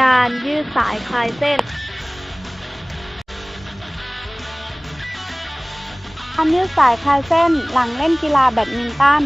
การยืดสายคลายเส้นการยืดสายคลายเส้นหลังเล่นกีฬาแบดมินตัน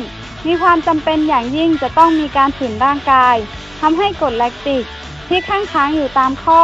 มีความจำเป็นอย่างยิ่งจะต้องมีการฝืนร่างกายทำให้กรดแลคติก ที่ข้างค้างอยู่ตามข้อ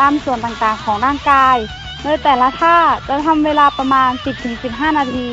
ตามส่วนต่างๆของร่างกาย โดยแต่ละท่าจะทำเวลาประมาณ 10-15 นาที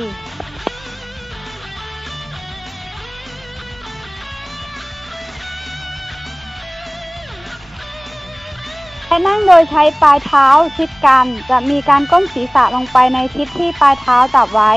และนั่งโดยใช้ปลายเท้าชิดกัน จะมีการก้มศีรษะลงไปในทิศที่ปลายเท้าจับไว้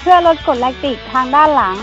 เพื่อลดกดแลคติกทางด้านหลัง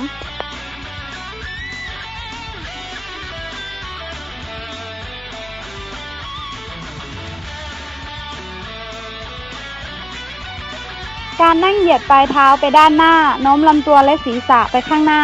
การนั่งเหยียดปลายเท้าไปด้านหน้าโน้มลำตัวและศีรษะไปข้างหน้า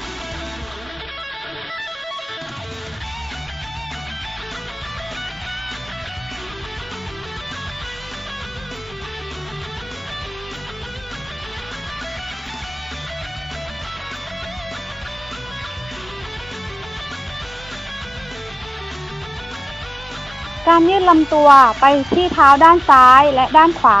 การยืดลำตัวไปที่เท้าด้านซ้ายและด้านขวา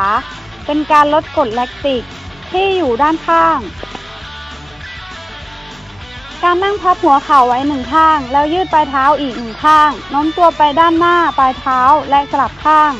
เป็นการลดกรดแลคติกที่อยู่ด้านข้าง การนั่งพับหัวเข่าไว้หนึ่งข้าง แล้วยืดปลายเท้าอีกหนึ่งข้างโน้มตัวไปด้านหน้าปลายเท้าและสลับข้าง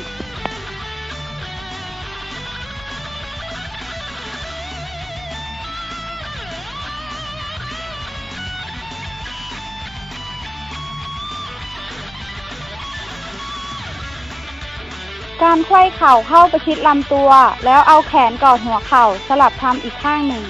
การไขว้เข่าเข้าประชิดลำตัว แล้วเอาแขนกอดหัวเข่าสลับทำอีกข้างหนึ่ง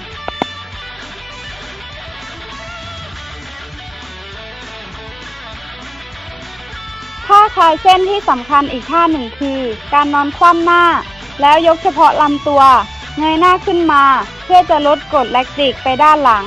ท่าคลายเส้นที่สำคัญอีกท่าหนึ่งคือ การนอนคว่ำหน้า แล้วยกเฉพาะลำตัว เงยหน้าขึ้นมา เพื่อจะลดกดแลคติกไปด้านหลัง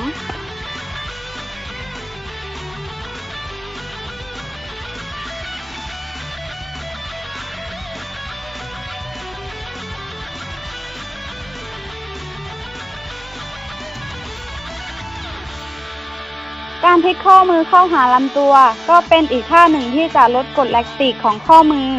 การพลิกข้อมือเข้าหาลำตัว ก็เป็นอีกท่าหนึ่งที่จะลดกรดแลคติกของข้อมือ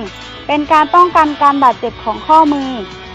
เป็นการป้องกันการบาดเจ็บของข้อมือ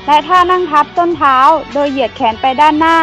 และท่านั่งทับส้นเท้า โดยเหยียดแขนไปด้านหน้า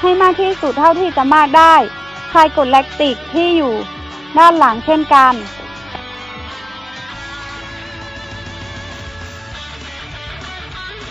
ให้มากที่สุดเท่าที่จะมากได้คลายกรดแลคติกที่อยู่ ด้านหลังเช่นกัน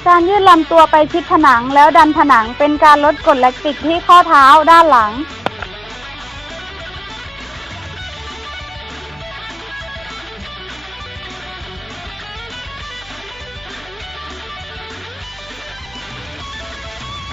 การยืดลำตัวไปชิดผนังแล้วดันผนังเป็นการลดกรดแลคติกที่ข้อเท้าด้านหลัง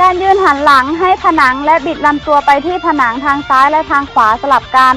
การยืนหันหลังให้ผนังและบิดลำตัวไปที่ผนังทางซ้ายและทางขวาสลับกัน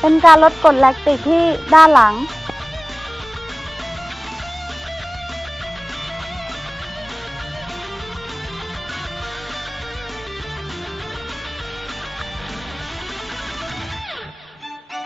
เป็นการลดกดแลคติกที่ด้านหลัง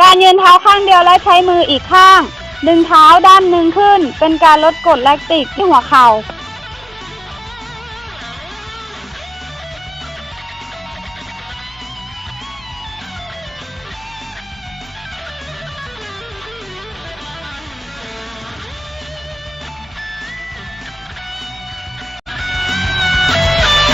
การยืนเท้าข้างเดียวและใช้มืออีกข้าง ดึงเท้าด้านหนึ่งขึ้น เป็นการลดกดแลคติกที่หัวเข่า